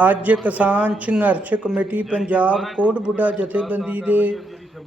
ਅੱਜ ਕਿਸਾਨ ਸੰਘਰਸ਼ ਕਮੇਟੀ ਪੰਜਾਬ ਕੋਟ ਬੁੱਢਾ ਜਥੇਬੰਦੀ ਦੇ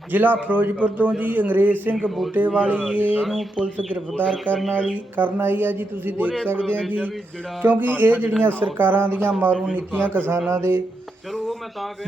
ਜ਼ਿਲ੍ਹਾ ਫਿਰੋਜ਼ਪੁਰ ਤੋਂ ਜੀ ਅੰਗਰੇਜ਼ ਸਿੰਘ ਬੂਟੇਵਾਲੀ ਨੂੰ ਪੁਲਿਸ ਗ੍ਰਿਫਤਾਰ ਕਰਨ ਵਾਲੀ, ਕਰਨ ਆਈ ਹੈ ਜੀ, ਤੁਸੀਂ ਦੇਖ ਸਕਦੇ ਹੋ ਜੀ। ਕਿਉਂਕਿ ਇਹ ਜਿਹੜੀਆਂ ਸਰਕਾਰਾਂ ਦੀਆਂ ਮਾਰੂ ਨੀਤੀਆਂ ਕਿਸਾਨਾਂ ਦੇ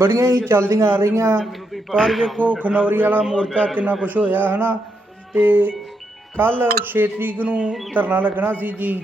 ਬੜੀਆਂ ਹੀ ਚੱਲਦੀਆਂ ਆ ਰਹੀਆਂ, ਪਰ ਦੇਖੋ ਖਨੌਰੀ ਵਾਲਾ ਮੋਰਚਾ ਕਿੰਨਾ ਕੁਝ ਹੋਇਆ, ਹਨਾ? ਤੇ ਕੱਲ 6 ਤਰੀਕ ਨੂੰ ਧਰਨਾ ਲੱਗਣਾ ਸੀ ਜੀ।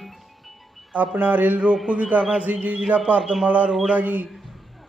ਆਪਣਾ ਰੇਲ ਰੋਕੂ ਵੀ ਕਰਨਾ ਸੀ, ਜੀ ਜਿਹੜਾ ਭਾਰਤਮਾਲਾ ਰੋਡ ਆ ਜੀ,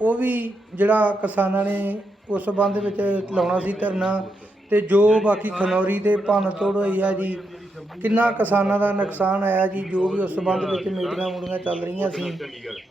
ਉਹ ਵੀ ਜਿਹੜਾ ਕਿਸਾਨਾਂ ਨੇ ਉਸ ਸੰਬੰਧ ਵਿੱਚ ਲਾਉਣਾ ਸੀ ਧਰਨਾ ਤੇ ਜੋ ਬਾਕੀ ਖਨੌਰੀ ਦੇ ਭੰਨ ਤੋੜ ਹੋਈ ਆ ਜੀ, ਕਿੰਨਾ ਕਿਸਾਨਾਂ ਦਾ ਨੁਕਸਾਨ ਆਇਆ ਜੀ, ਜੋ ਵੀ ਉਸ ਸੰਬੰਧ ਵਿੱਚ ਮੀਟਿੰਗਾਂ ਮੂਟਿੰਗਾਂ ਚੱਲ ਰਹੀਆਂ ਸੀ।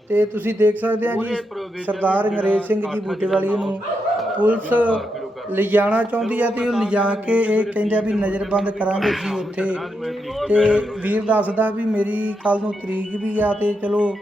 ਤੇ ਤੁਸੀਂ ਦੇਖ ਸਕਦੇ ਆ ਜੀ, ਸਰਦਾਰ ਅੰਗਰੇਜ਼ ਸਿੰਘ ਜੀ ਬੂਟੇਵਾਲੀ ਨੂੰ ਪੁਲਿਸ ਲਿਜਾਣਾ ਚਾਹੁੰਦੀ ਆ ਤੇ ਉਹ ਲਿਜਾ ਕੇ ਇਹ ਕਹਿੰਦੇ ਆ ਵੀ ਨਜ਼ਰਬੰਦ ਕਰਾਂਗੇ ਜੀ ਉੱਥੇ। ਤੇ ਵੀਰ ਦੱਸਦਾ ਵੀ ਮੇਰੀ ਕੱਲ ਨੂੰ ਤਰੀਕ ਵੀ ਆ ਤੇ ਚਲੋ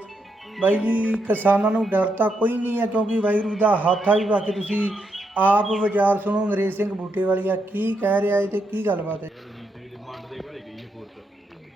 ਬਾਈ ਜੀ, ਕਿਸਾਨਾਂ ਨੂੰ ਡਰ ਤਾਂ ਕੋਈ ਨਹੀਂ ਆ ਕਿਉਂਕਿ ਵਾਹਿਗੁਰੂ ਦਾ ਹੱਥ ਆ ਵੀ ਬਾਕੀ ਤੁਸੀਂ ਆਪ ਵਿਚਾਰ ਸੁਣੋ ਅੰਗਰੇਜ਼ ਸਿੰਘ ਬੂਟੇਵਾਲੀਆ ਕੀ ਕਹਿ ਰਿਹਾ ਹੈ ਤੇ ਕੀ ਗੱਲਬਾਤ ਹੈ?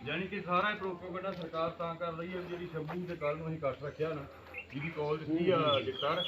ਯਾਨੀ ਕਿ ਸਾਰਾ ਇਹ ਪ੍ਰੋਪਗੈਂਡਾ ਸਰਕਾਰ ਤਾਂ ਕਰ ਰਹੀ ਹੈ, ਜਿਹੜੀ 26 ਤੇ ਕੱਲ ਨੂੰ ਅਸੀਂ ਕੱਟ ਰੱਖਿਆ ਨਾ, ਜਿਹਦੀ ਕਾਲ ਦਿੱਤੀ ਆ ਜਗਤਾਰ,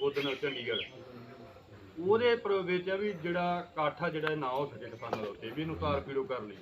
ਉਹ ਦਿਨ ਚੰਡੀਗੜ੍ਹ। ਉਹਦੇ ਪਰ ਵਿੱਚ ਵੀ ਜਿਹੜਾ ਕਾਠਾ ਜਿਹੜਾ ਨਾ ਹੋ ਸਕੇ ਕਿਸਾਨਾਂ ਦੇ ਉੱਤੇ, ਵੀ ਇਹਨੂੰ ਤਾਰ ਪੀੜੋ ਕਰ ਲਈ।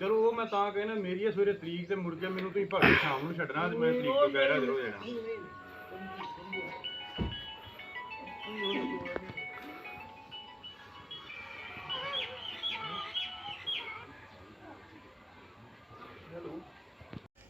ਚਲੋ ਉਹ ਮੈਂ ਤਾਂ ਕਹਿੰਦਾ ਮੇਰੀ ਇਹ ਸਵੇਰੇ ਤਰੀਕ ਤੇ ਮੁੜ ਕੇ ਮੈਨੂੰ ਤੁਸੀਂ ਭਾਵੇਂ ਸ਼ਾਮ ਨੂੰ ਛੱਡਣਾ ਤੇ ਮੈਂ ਤਰੀਕ ਤੋਂ ਗੈਰ ਹਾਜ਼ਰ ਜਾਣਾ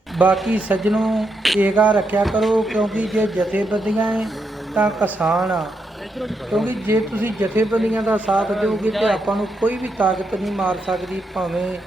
ਬਾਕੀ ਸੱਜਣੋ ਏਗਾ ਰੱਖਿਆ ਕਰੋ, ਕਿਉਂਕਿ ਜੇ ਜਥੇਬੰਦੀਆਂ ਹੈ ਤਾਂ ਕਿਸਾਨ ਆ। ਕਿਉਂਕਿ ਜੇ ਤੁਸੀਂ ਜਥੇਬੰਦੀਆਂ ਦਾ ਸਾਥ ਦਿਓਗੇ ਤੇ ਆਪਾਂ ਨੂੰ ਕੋਈ ਵੀ ਤਾਕਤ ਨਹੀਂ ਮਾਰ ਸਕਦੀ, ਭਾਵੇਂ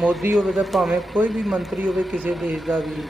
ਮੋਦੀ ਹੋਵੇ ਤਾਂ ਭਾਵੇਂ ਕੋਈ ਵੀ ਮੰਤਰੀ ਹੋਵੇ ਕਿਸੇ ਦੇਸ਼ ਦਾ ਵੀ।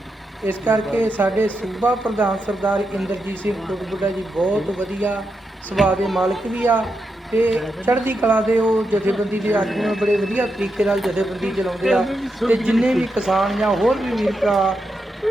ਇਸ ਕਰਕੇ ਸਾਡੇ ਸੂਬਾ ਪ੍ਰਧਾਨ ਸਰਦਾਰ ਇੰਦਰਜੀਤ ਸਿੰਘ ਟੁੱਟਬੁੱਢਾ ਜੀ ਬਹੁਤ ਵਧੀਆ ਸੁਭਾਅ ਦੇ ਮਾਲਕ ਵੀ ਆ ਤੇ ਚੜ੍ਹਦੀ ਕਲਾ ਦੇ ਉਹ ਜਥੇਬੰਦੀ ਦੇ ਆਗੂ ਨੇ ਬੜੇ ਵਧੀਆ ਤਰੀਕੇ ਨਾਲ ਜਥੇਬੰਦੀ ਚਲਾਉਂਦੇ ਆ। ਤੇ ਜਿੰਨੇ ਵੀ ਕਿਸਾਨ ਜਾਂ ਹੋਰ ਵੀ ਵੀਰ ਭਰਾ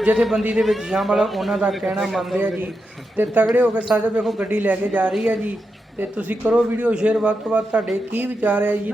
ਜਥੇਬੰਦੀ ਦੇ ਵਿੱਚ ਸ਼ਾਮਲ ਆ, ਉਹਨਾਂ ਦਾ ਕਹਿਣਾ ਮੰਨਦੇ ਆ ਜੀ। ਤੇ ਤਗੜੇ ਹੋ ਕੇ ਸਾਡੇ ਵੇਖੋ, ਗੱਡੀ ਲੈ ਕੇ ਜਾ ਰਹੀ ਹੈ ਜੀ। ਤੇ ਤੁਸੀਂ ਕਰੋ ਵੀਡੀਓ ਸ਼ੇਅਰ, ਵੱਧ ਤੋਂ ਵੱਧ ਤੁਹਾਡੇ ਕੀ ਵਿਚਾਰ ਹੈ ਜੀ।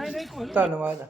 ਧੰਨਵਾਦ।